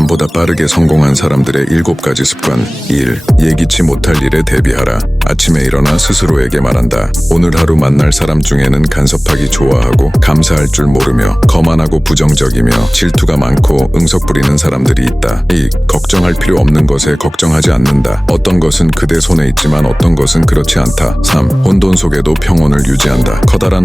남보다 빠르게 성공한 사람들의 일곱 가지 습관 1. 예기치 못할 일에 대비하라 아침에 일어나 스스로에게 말한다. 오늘 하루 만날 사람 중에는 간섭하기 좋아하고 감사할 줄 모르며 거만하고 부정적이며 질투가 많고 응석 부리는 사람들이 있다. 2. 걱정할 필요 없는 것에 걱정하지 않는다. 어떤 것은 그대 손에 있지만 어떤 것은 그렇지 않다. 3. 혼돈 속에도 평온을 유지한다. 커다란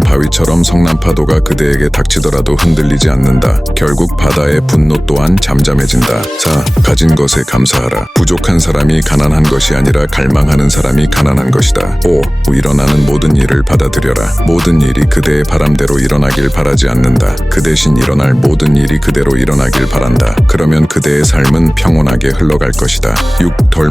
바위처럼 성난 파도가 그대에게 닥치더라도 흔들리지 않는다. 결국 바다의 분노 또한 잠잠해진다. 4. 가진 것에 감사하라. 부족한 사람이 가난한 것이 아니라 갈망하는 사람이 가난한 것이다. 5. 일어나는 모든 일을 받아들여라. 모든 일이 그대의 바람대로 일어나길 바라지 않는다. 그 대신 일어날 모든 일이 그대로 일어나길 바란다. 그러면 그대의 삶은 평온하게 흘러갈 것이다. 6. 덜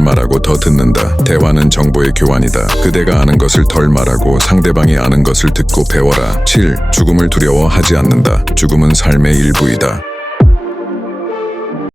말하고 더 듣는다. 대화는 정보의 교환이다. 그대가 아는 것을 덜 말하고 상대방이 아는 것을 듣고 배워라. 7. 죽음을 두려워하지 않는다. 죽음은 삶의 일부이다